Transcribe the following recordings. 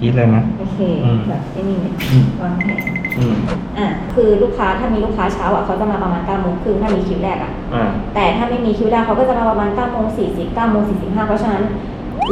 กรีดเลยนะโอเคอืมแบบไอ้นี่เลยอืมวางแผนอืมอะคือลูกค้าถ้ามีลูกค้าเช้าอะเขาจะมาประมาณ9ก้าโมงครึ่งถ้ามีคิวแรกอะอ่าแต่ถ้าไม่มีคิวแรกเขาก็จะมาประมาณ9ก้าโมงสี่สิบเก้าโมงสี่สิบห้าเพราะฉะนั้น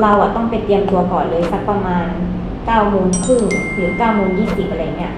เราอะต้องไปเตรียมตัวก่อนเลยสักประมาณ9ก้าโมงครึ่งหรือ9ก้าโมงยี่สิบอะไรเงี้ย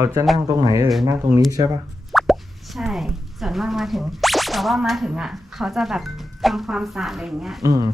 เขาจะนั่งตรงไหนเอ่ยนั่งตรงนี้ใช่ปะใช่ส่วนมากมาถึง แต่ว่ามาถึงอะ เขาจะแบบทำความสะอาดอะไรอย่างเงี้ย อืม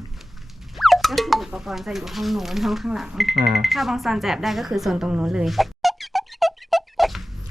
ก็คืออุปกรณ์จะอยู่ห้องนู้นห้องข้างหลัง อ่า ถ้าบางซันแจบได้ก็คือโซนตรงนู้นเลย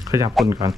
ขยับคนก่อน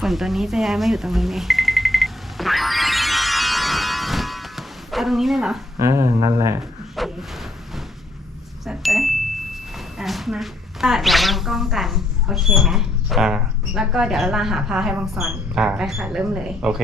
ผลตัวนี้จะย้ายมาอยู่ตรงนี้เลยเอาตรงนี้เลยเหรออ่า นั่นแหละ โอเคจัดไป อะ มา อะเดี๋ยววางกล้องกัน โอเคไหมอ่า แล้วก็เดี๋ยวเราหาผ้าให้บางซอน อ่า ไปค่ะ เริ่มเลย โอเค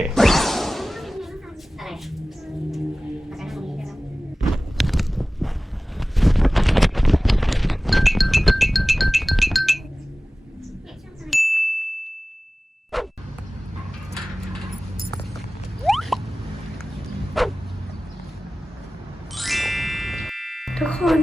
ทุกคน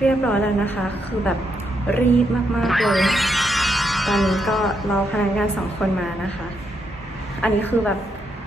เรียบร้อยแล้วนะคะ คือแบบ รีบมากๆเลย ตอนนี้ก็รอพนักงานสองคนมานะคะ อันนี้คือแบบ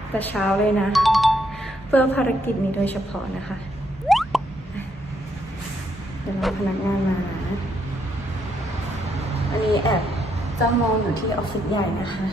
แต่เช้าเลยนะ เพื่อภารกิจนี้โดยเฉพาะนะคะ เดี๋ยวรอพนักงานมานะอันนี้แอบจ้องมองอยู่ที่ออฟฟิศใหญ่นะคะ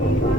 Thank you.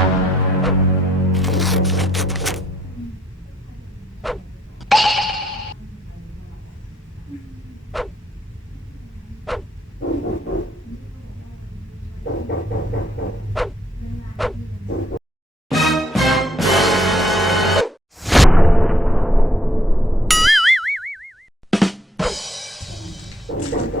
何も。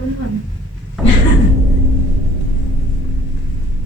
ฟื้นก่อน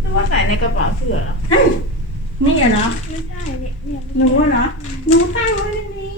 นึกว่าใส่ในกระเป๋าเสื้อเหรอ นี่อะเนาะไม่ใช่เนี่ยเนี่ยหนูอะเนาะหนูตั้งไว้ในนี้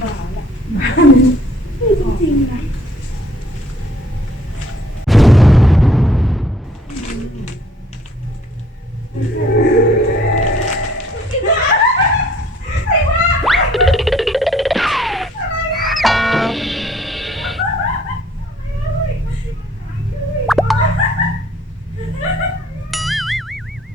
บ้าละ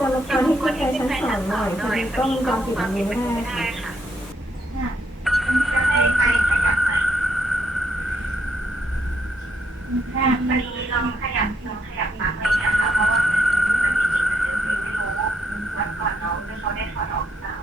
จะรบกวนให้ขึ้นไปชั้นสองหน่อยพอดีกล้องวงจรปิดมันเยอมากค่ะพอดีลองขยับลองขยับมาอะไรอย่างเงี้ยค่ะเพราะว่ามันมีจิตมันเยอะไม่รู้วันก่อนเราเขาได้ถอดออกเปล่า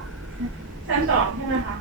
ชั้นสองใช่ไหมคะ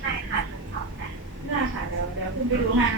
ใช่ค่ะชั้นสองแต่น่าค่ะเดี๋ยวเดี๋ยวคุณไปดูงาน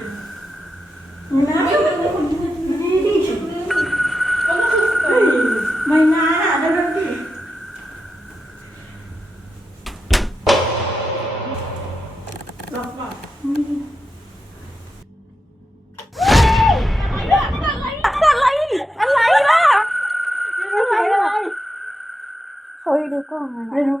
กล้องไม่รู้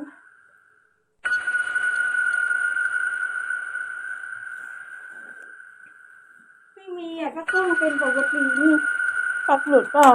ไม่มีอะก็ต้องเป็นปกตินี่ปักหลุดเปล่า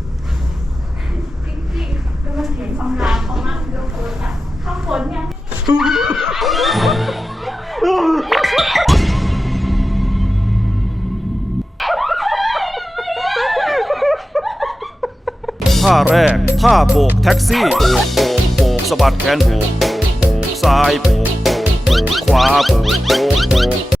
ท่าแรก ท่าโบกแท็กซี่โบกโบกโบกสะบัดแขนโบกโบกโบกซ้ายโบกโบกโบกขวาโบกโบกโบก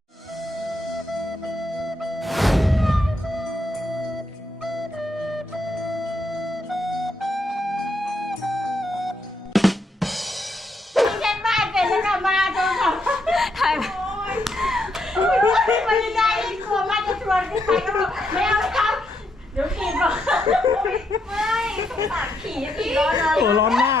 ไม่สงสารผีผีร้อนเลยโอ้ร้อนมาก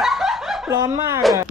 ร้อนมากอะ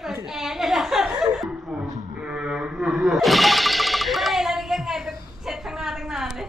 เปิดแอร์เนี่ยนะไม่แล้วนี่ยังไงไปเช็ดข้างหน้าตั้งนานเลย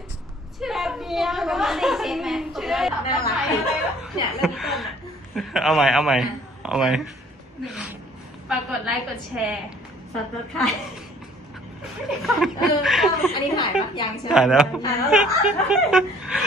แบบเดียวปกติเช็ดไหมปกติน่ารักเนี่ยเรื่องนี้ต้นอะเอาใหม่ เอาใหม่ เอาใหม่ฝากกดไลค์กดแชร์สับสไครเออก็อันนี้ถ่ายปะยังใช่ไหมถ่ายแล้วถ่ายแล้วเหรอ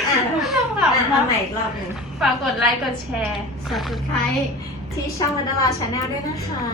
อะ อะทำใหม่อีกรอบหนึ่งฝากกดไลค์กดแชร์ subscribe ที่ช่องวันดาราชาแนลด้วยนะคะ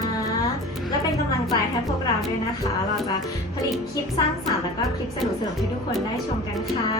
และเป็นกำลังใจให้พวกเราด้วยนะคะ เราจะผลิตคลิปสร้างสรรค์แล้วก็คลิปสนุกๆให้ทุกคนได้ชมกันค่ะ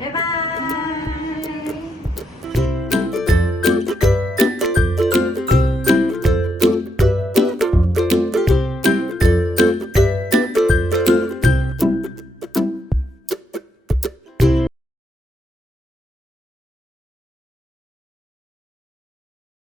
บ๊ายบาย